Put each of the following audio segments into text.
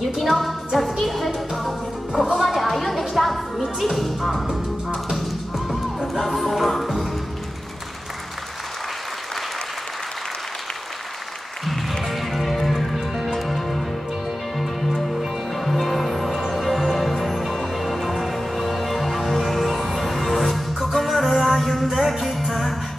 雪のジャズキッズ。ここまで歩んできた道。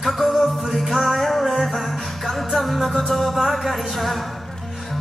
過去を振り返れば簡単なことばかりじゃ。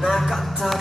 なかったか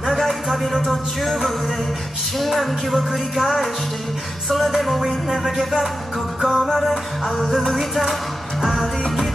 ら長い旅の途中で疑心暗鬼を繰り返してそれでも We never give up ここまで歩いた。ありきた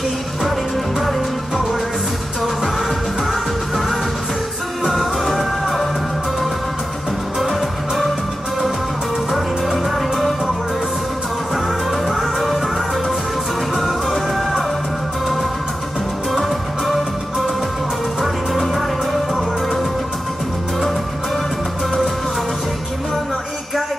keep running, running forward.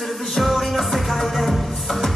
する不条理な世界で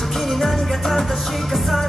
時に何が正しいかさ